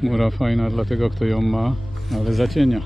Chmura fajna dla tego, kto ją ma, ale zacienia.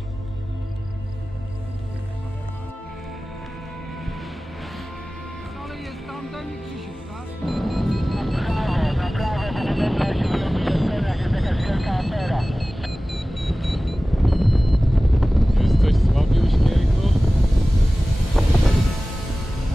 Jest coś słabiuśkiego,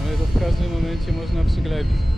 ale to w każdym momencie można przyklepić.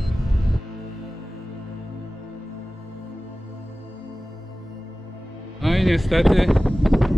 No niestety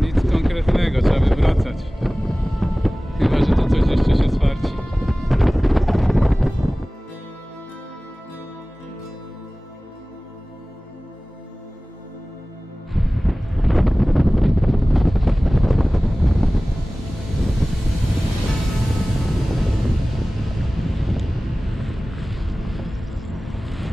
nic konkretnego, trzeba wywracać.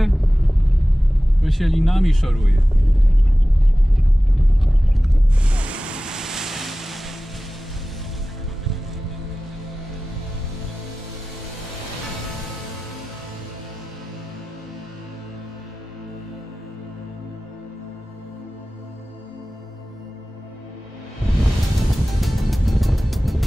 Odlatuje, to się linami szoruje.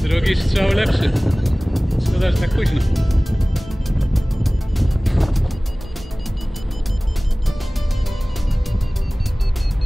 Drugi strzał lepszy. Szkoda, że tak późno.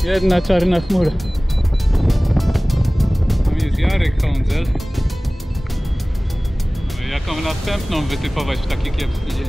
Jedna czarna chmura. Tam jest Jarek Hondzel. No jaką następną wytypować w taki kiepski dzień?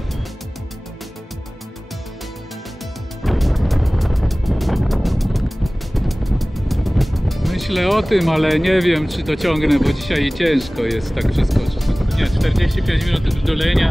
Myślę o tym, ale nie wiem czy dociągnę, bo dzisiaj ciężko jest tak przeskoczyć. Nie, 45 minut dolenia,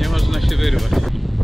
nie można się wyrwać.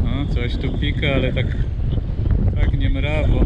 No, coś tu pika, ale tak nie mrawo.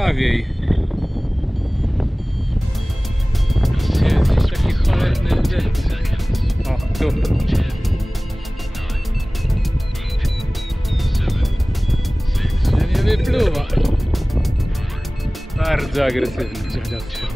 Gdzie jest jakiś taki cholerny dęt? O, tu. Że nie wypluwa. Bardzo agresywny dziadostwo.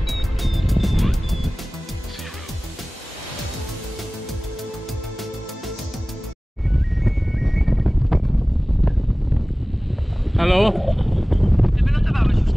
Halo?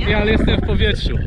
Ja ale jestem w powietrzu.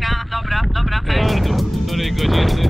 Ja, dobra, dobra, hej. Bardzo, półtorej godziny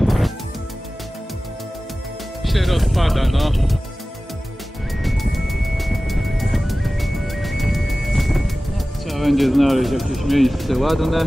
się rozpada, no. Trzeba będzie znaleźć jakieś miejsce ładne.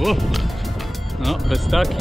O. No, bez taki.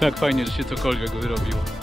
Tak fajnie, że się cokolwiek wyrobiło.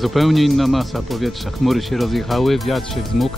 Zupełnie inna masa powietrza. Chmury się rozjechały, wiatr się wzmógł.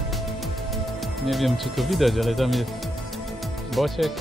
Nie wiem, czy to widać, ale tam jest bociek.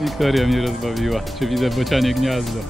Wiktoria mnie rozbawiła. Czy widzę bocianie gniazdo?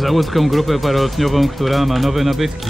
Za łódzką grupę parolotniową, która ma nowe nabytki.